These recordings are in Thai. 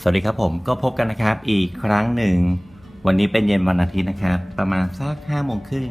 สวัสดีครับผมก็พบกันนะครับอีกครั้งหนึ่ง วันนี้เป็นเย็นวันอาทิตย์นะครับ ประมาณสักห้าโมงครึ่ง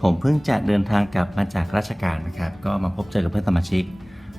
ผมเพิ่งจะเดินทางกลับมาจากราชการนะครับ ก็มาพบเจอกับเพื่อนสมาชิก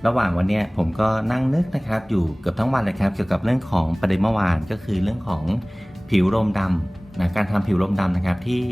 ระหว่างวันเนี้ยผมก็นั่งนึกนะครับอยู่เกือบทั้งวันเลยครับ เกี่ยวกับเรื่องของประเด็นเมื่อวานก็คือเรื่องของผิวลมดำนะการทำผิวลมดำนะครับที่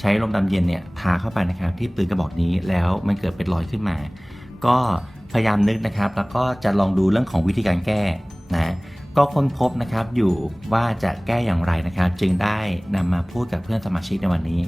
ใช้ลมดำเย็นเนี่ยทาเข้าไปนะครับ ที่ปืนกระบอกนี้แล้วมันเกิดเป็นรอยขึ้นมา ก็พยายามนึกนะครับ แล้วก็จะลองดูเรื่องของวิธีการแก้นะ ก็ค้นพบนะครับอยู่ว่าจะแก้อย่างไรนะครับ จึงได้นำมาพูดกับเพื่อนสมาชิกในวันนี้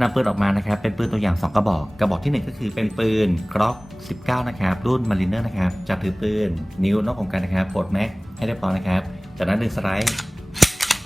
นำปืนออกมานะครับเป็นปืนตัวอย่าง 2 กระบอก กระบอกทีหนึ่1 ก็คือเป็นปืนกล็อก 19 นะครับ รุ่นมาริเนอร์นะครับจับถือปืน นิ้วนอกของกันนะครับปลดแม็กให้เรียบร้อยนะครับ จากนั้นดึงสไลด์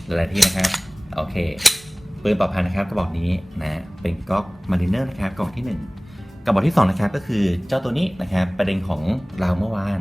หลายที่นะครับ โอเค ปืนปลอดภัยนะครับกระบอกนี้นะเป็นก๊อกมาริเนอร์นะครับกระบอกที่ 1 กระบอกที่ 2 นะครับก็คือเจ้าตัวนี้นะครับประเด็นของเราเมื่อวาน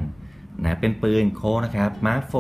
นะเป็นปืนโค้ดนะครับมาร์โฟ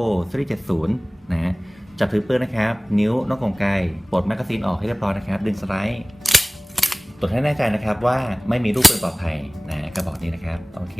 370นะจับถือปืนนะครับ นิ้วนอกกงไกปลดแมกกาซีนออกให้เรียบร้อยนะครับ ดึงสไลด์ตรวจให้แน่ใจนะครับว่าไม่มีรูปปืนปลอดภัยนะกระบอกนี้นะครับโอเค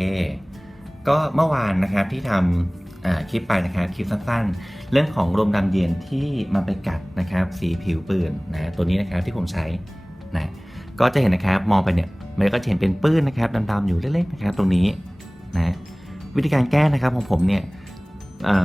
ก็เมื่อวานนะครับที่ทำคลิปไปนะครับคลิปสั้นๆ เรื่องของลมดำเย็นที่มันไปกัดนะครับสีผิวปืนนะตัวนี้นะครับที่ผมใช้นะก็จะเห็นนะครับมองไปเนี่ยมันก็จะเห็นเป็นปื้นนะครับดำๆอยู่เล็กๆนะครับตรงนี้นะ วิธีการแก้นะครับของผมเนี่ย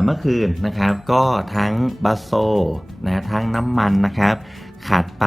เมื่อคืนนะครับก็ทั้งบัสโซนะทั้งน้ำมันนะครับ ขาดไป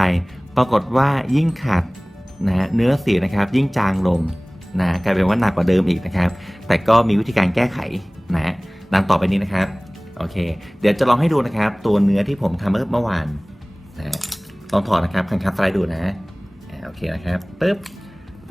ปรากฏว่ายิ่งขาดนะเนื้อสีนะครับยิ่งจางลงนะกลายเป็นว่าหนักกว่าเดิมอีกนะครับ แต่ก็มีวิธีการแก้ไขนะดังต่อไปนี้นะครับโอเค เดี๋ยวจะลองให้ดูนะครับ ตัวเนื้อที่ผมทำเมื่อวานนะลองถอดนะครับคันคับสไลด์ดูนะโอเคนะครับปึ๊บ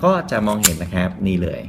ก็จะมองเห็นนะครับนี่เลย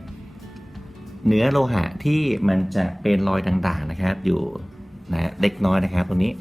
เนื้อโลหะที่มันจะเป็นรอยด่างๆนะครับ อยู่นะเล็กน้อยนะครับตรงนี้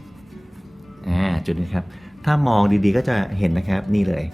อ่าจุดนี้ครับ ถ้ามองดีๆก็จะเห็นนะครับนี่เลย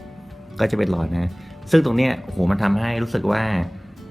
ก็จะเป็นรอยนะ ซึ่งตรงเนี้ยโหมันทำให้รู้สึกว่า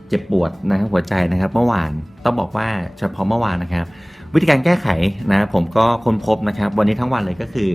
เจ็บปวดนะครับหัวใจนะครับ เมื่อวานต้องบอกว่าเฉพาะเมื่อวานนะครับ วิธีการแก้ไขนะผมก็ค้นพบนะครับ วันนี้ทั้งวันเลยก็คือ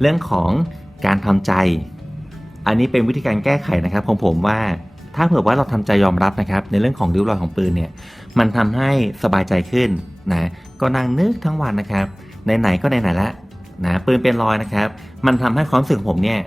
เรื่องของการทำใจ อันนี้เป็นวิธีการแก้ไขนะครับของผมว่า ถ้าเผื่อว่าเราทำใจยอมรับนะครับ ในเรื่องของริ้วรอยของปืนเนี่ย มันทำให้สบายใจขึ้นนะ ก็นั่งนึกทั้งวันนะครับไหนๆก็ไหนๆละนะปืนเป็นรอยนะครับ มันทำให้ความรู้สึกผมเนี่ย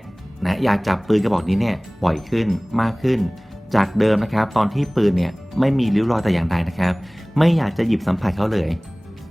นะอยากจับปืนกระบอกนี้เนี่ยบ่อยขึ้นมากขึ้น จากเดิมนะครับ ตอนที่ปืนเนี่ยไม่มีริ้วรอยแต่อย่างใดนะครับ ไม่อยากจะหยิบสัมผัสเขาเลย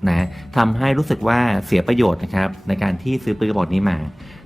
นะทำให้รู้สึกว่าเสียประโยชน์นะครับในการที่ซื้อปืนกระบอกนี้มา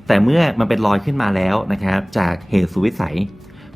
แต่เมื่อมันเป็นรอยขึ้นมาแล้วนะครับ จากเหตุสุวิสัย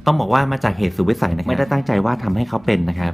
ต้องบอกว่ามาจากเหตุสุดวิสัยนะครับไม่ได้ตั้งใจว่าทำให้เขาเป็นนะครับ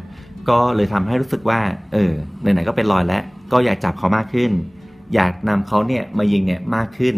ก็เลยทำให้รู้สึกว่า เออไหนๆก็เป็นรอยแล้ว ก็อยากจับเขามากขึ้น อยากนำเขาเนี่ยมายิงเนี่ยมากขึ้น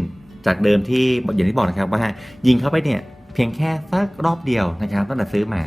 จากเดิมที่อย่างที่บอกนะครับว่ายิงเข้าไปเนี่ยเพียงแค่สักรอบเดียวนะครับตั้งแต่ซื้อมา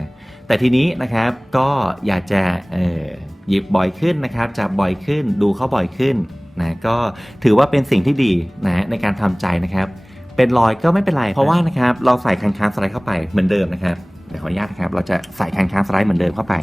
แต่ทีนี้นะครับก็อยากจะเออหยิบบ่อยขึ้นนะครับจับบ่อยขึ้นดูเขาบ่อยขึ้นนะก็ถือว่าเป็นสิ่งที่ดีนะในการทำใจนะครับ เป็นรอยก็ไม่เป็นไร เพราะว่านะครับเราใส่คันค้างสไลด์เข้าไปเหมือนเดิมนะครับเดี๋ยวขออนุญาตนะครับ เราจะใส่คันค้างสไลด์เหมือนเดิมเข้าไป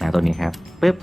นะตัวนี้ครับปึ๊บ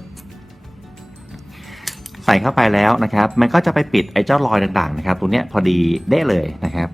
ใส่เข้าไปแล้วนะครับ มันก็จะไปปิดไอ้เจ้ารอยด่างๆนะครับ ตัวเนี้ยพอดีได้เลยนะครับ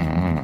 อ่า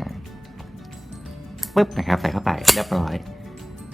ปึ๊บนะครับ ใส่เข้าไปเรียบร้อย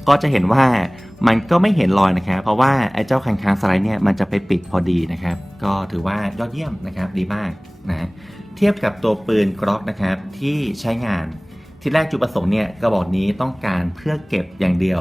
ก็จะเห็นว่ามันก็ไม่เห็นรอยนะครับ เพราะว่าไอ้เจ้าคันค้างสไลด์เนี่ยมันจะไปปิดพอดีนะครับ ก็ถือว่ายอดเยี่ยมนะครับ ดีมาก นะเทียบกับตัวปืนกลอกนะครับที่ใช้งานที่แรกจุดประสงค์เนี่ยกระบอกนี้ต้องการเพื่อเก็บอย่างเดียว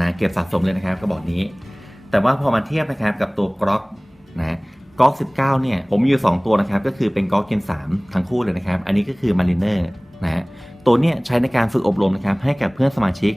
นะเก็บสะสมเลยนะครับกระบอกนี้ แต่ว่าพอมาเทียบนะครับกับตัวกลอกนะกลอก19 เนี่ย ผมมีอยู่ 2 ตัวนะครับ ก็คือเป็นกลอกเกน3ทั้งคู่เลยนะครับ อันนี้ก็คือมาริเนอร์นะตัวเนี่ยใช้ในการฝึกอบรมนะครับ ให้กับเพื่อนสมาชิก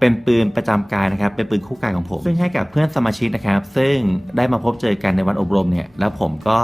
เป็นปืนประจำกายนะครับ เป็นปืนคู่กายของผม ซึ่งให้กับเพื่อนสมาชิกนะครับ ซึ่งได้มาพบเจอกันในวันอบรมเนี่ย แล้วผมก็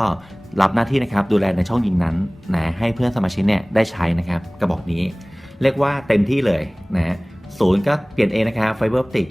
รับหน้าที่นะครับดูแลในช่องยิงนั้นนะให้เพื่อนสมาชิกเนี่ยได้ใช้นะครับกระบอกนี้ เรียกว่าเต็มที่เลยนะศูนย์ก็เปลี่ยนเองนะครับไฟเบอร์ออปติก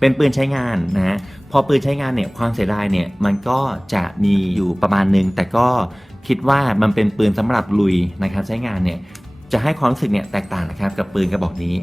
เป็นปืนใช้งานนะฮะพอปืนใช้งานเนี่ยความเสียดายเนี่ยมันก็จะมีอยู่ประมาณนึง แต่ก็คิดว่ามันเป็นปืนสำหรับลุยนะครับใช้งานเนี่ยจะให้ความรู้สึกเนี่ยแตกต่างนะครับกับปืนกระบอกนี้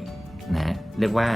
นะเรียกว่า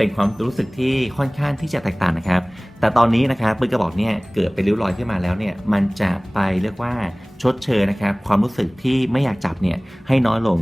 เป็นความรู้สึกที่ค่อนข้างที่จะแตกต่างนะครับ แต่ตอนนี้นะครับปืนกระบอกเนี่ยเกิดเป็นริ้วรอยขึ้นมาแล้วเนี่ยมันจะไปเรียกว่าชดเชยนะครับความรู้สึกที่ไม่อยากจับเนี่ยให้น้อยลง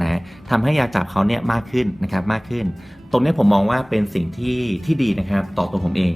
นะทำให้อยากจับเขาเนี่ยมากขึ้นนะครับมากขึ้น ตรงนี้ผมมองว่าเป็นสิ่งที่ที่ดีนะครับต่อตัวผมเอง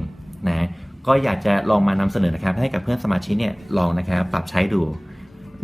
นะก็อยากจะลองมานำเสนอนะครับให้กับเพื่อนสมาชิกเนี่ยลองนะครับปรับใช้ดู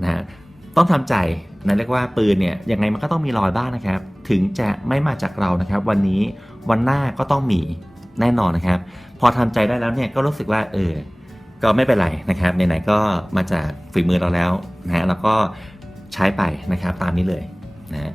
นะ ต้องทำใจนะเรียกว่าปืนเนี่ยยังไงมันก็ต้องมีรอยบ้างนะครับ ถึงจะไม่มาจากเรานะครับ วันนี้วันหน้าก็ต้องมีแน่นอนนะครับ พอทำใจได้แล้วเนี่ยก็รู้สึกว่าเออก็ไม่เป็นไรนะครับไหนๆก็มาจากฝีมือเราแล้วนะฮะแล้วก็ใช้ไปนะครับตามนี้เลยนะฮะ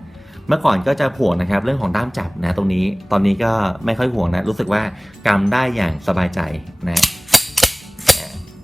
เมื่อก่อนก็จะห่วงนะครับเรื่องของด้ามจับนะตรงนี้ตอนนี้ก็ไม่ค่อยห่วงนะรู้สึกว่ากำได้อย่างสบายใจนะ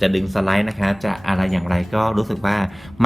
จะดึงสไลด์นะครับจะอะไรอย่างไรก็รู้สึกว่า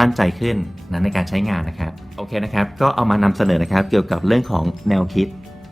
มั่นใจขึ้นนะในการใช้งานนะครับโอเคนะครับก็เอามานำเสนอนะครับเกี่ยวกับเรื่องของแนวคิด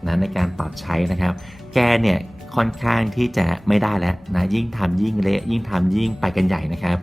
นะในการปรับใช้นะครับ แกเนี่ยค่อนข้างที่จะไม่ได้แล้วนะยิ่งทำยิ่งเละยิ่งทำยิ่งไปกันใหญ่นะครับ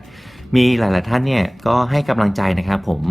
มีหลาย ๆ ท่านเนี่ยก็ให้กำลังใจนะครับผม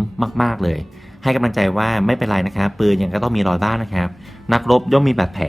มาก ๆ เลย ให้กำลังใจว่าไม่เป็นไรนะครับ ปืนยังก็ต้องมีรอยบ้างนะครับ นักรบย่อมมีบาดแผล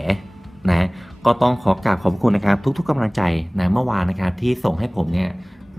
นะก็ต้องขอกราบขอบคุณนะครับ ทุกๆกำลังใจนะเมื่อวานนะครับที่ส่งให้ผมเนี่ย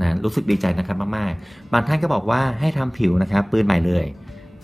นะรู้สึกดีใจนะครับมากๆ บางท่านก็บอกว่าให้ทำผิวนะครับปืนใหม่เลย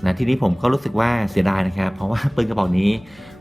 นะทีนี้ผมก็รู้สึกว่าเสียดายนะครับ เพราะว่าปืนกระบอกนี้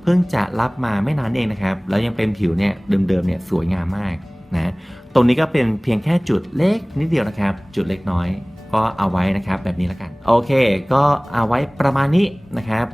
เพิ่งจะรับมาไม่นานเองนะครับ แล้วยังเป็นผิวเนี่ยเดิมๆเนี่ยสวยงามมากนะตรงนี้ก็เป็นเพียงแค่จุดเล็กนิดเดียวนะครับ จุดเล็กน้อย ก็เอาไว้นะครับแบบนี้แล้วกัน โอเค ก็เอาไว้ประมาณนี้นะครับ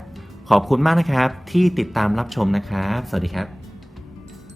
ขอบคุณมากนะครับที่ติดตามรับชมนะครับ สวัสดีครับ